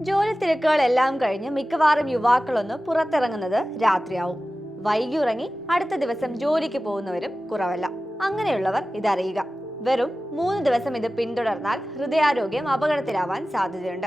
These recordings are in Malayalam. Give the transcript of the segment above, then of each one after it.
ജോലി തിരക്കുകളെല്ലാം കഴിഞ്ഞ് മിക്കവാറും യുവാക്കളൊന്ന് പുറത്തിറങ്ങുന്നത് രാത്രിയാവും. വൈകി ഉറങ്ങി അടുത്ത ദിവസം ജോലിക്ക് പോകുന്നവരും കുറവല്ല. അങ്ങനെയുള്ളവർ ഇതറിയുക. വെറും മൂന്ന് ദിവസം ഇത് പിന്തുടർന്നാൽ ഹൃദയാരോഗ്യം അപകടത്തിലാവാൻ സാധ്യതയുണ്ട്.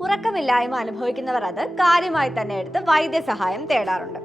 ഉറക്കമില്ലായ്മ അനുഭവിക്കുന്നവർ അത് കാര്യമായി തന്നെ എടുത്ത് വൈദ്യസഹായം തേടാറുണ്ട്.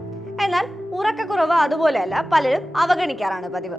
എന്നാൽ ഉറക്കക്കുറവ് അതുപോലെയല്ല പലരും അവഗണിക്കാറാണ് പതിവ്.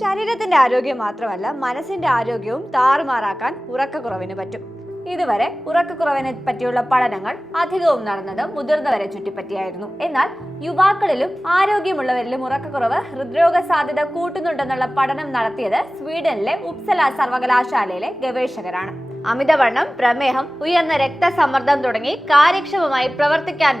ശരീരത്തിന്റെ ആരോഗ്യം മാത്രമല്ല മനസ്സിന്റെ ആരോഗ്യവും താറുമാറാക്കാൻ ഉറക്കക്കുറവിന് പറ്റും. ഇതുവരെ ഉറക്കക്കുറവിനെ പറ്റിയുള്ള പഠനങ്ങൾ അധികവും നടന്നത് മുതിർന്നവരെ ചുറ്റിപ്പറ്റിയായിരുന്നു. എന്നാൽ യുവാക്കളിലും ആരോഗ്യമുള്ളവരിലും ഉറക്കക്കുറവ് ഹൃദ്രോഗ സാധ്യത കൂട്ടുന്നുണ്ടെന്നുള്ള പഠനം നടത്തിയത് സ്വീഡനിലെ ഉപ്സല സർവകലാശാലയിലെ ഗവേഷകരാണ്. അമിതവണ്ണം പ്രമേഹം ഉയർന്ന രക്തസമ്മർദ്ദം തുടങ്ങി കാര്യക്ഷമമായി പ്രവർത്തിക്കാൻ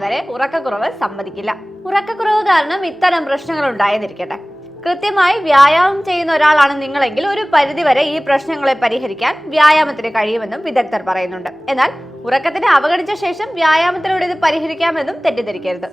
വരെ ഉറക്കക്കുറവ് സമ്മതിക്കില്ല. ഉറക്കക്കുറവ് കാരണം ഇത്തരം പ്രശ്നങ്ങൾ ഉണ്ടായെന്നിരിക്കട്ടെ കൃത്യമായി വ്യായാമം ചെയ്യുന്ന ഒരാളാണ് നിങ്ങളെങ്കിൽ ഒരു പരിധിവരെ ഈ പ്രശ്നങ്ങളെ പരിഹരിക്കാൻ വ്യായാമത്തിന് കഴിയുമെന്നും വിദഗ്ധർ പറയുന്നുണ്ട്. എന്നാൽ ഉറക്കത്തിനെ അവഗണിച്ച ശേഷം വ്യായാമത്തിലൂടെ ഇത് പരിഹരിക്കാമെന്നും തെറ്റിദ്ധരിക്കരുത്.